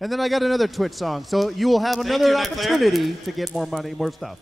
And then I got another Twitch song. So you will have another opportunity to get more money, more stuff.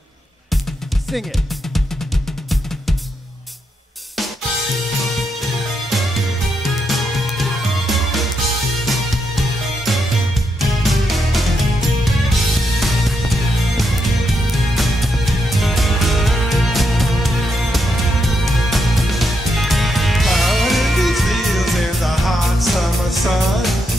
Sing it.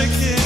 chicken.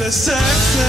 after sunset.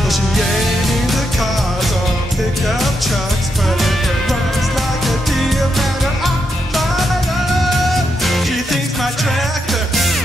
Well, she ain't in the cars or pickup trucks, but it runs like a Deere, man, I'm driving up. She thinks my tractor,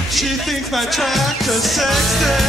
she thinks my tractor sexton.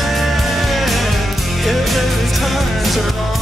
It really turns her on.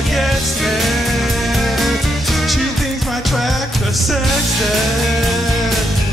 against it. She thinks my tractor sexy.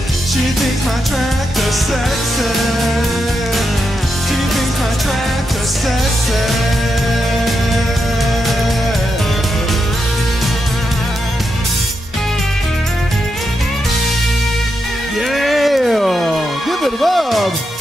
She thinks my tractor sexy. She thinks my tractor sexy. Yeah! Give it up!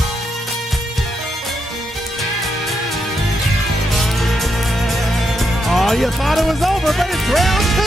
You thought it was over, but it's round two.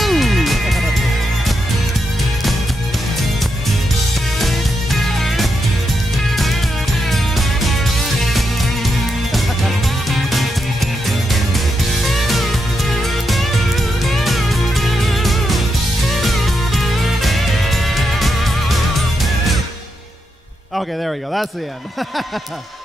okay, there we go. That's the end.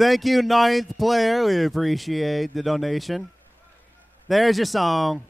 Thank you, ninth player. We appreciate the donation. There's your song.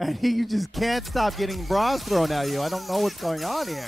And you just can't stop getting bras thrown at you. I don't know what's going on here.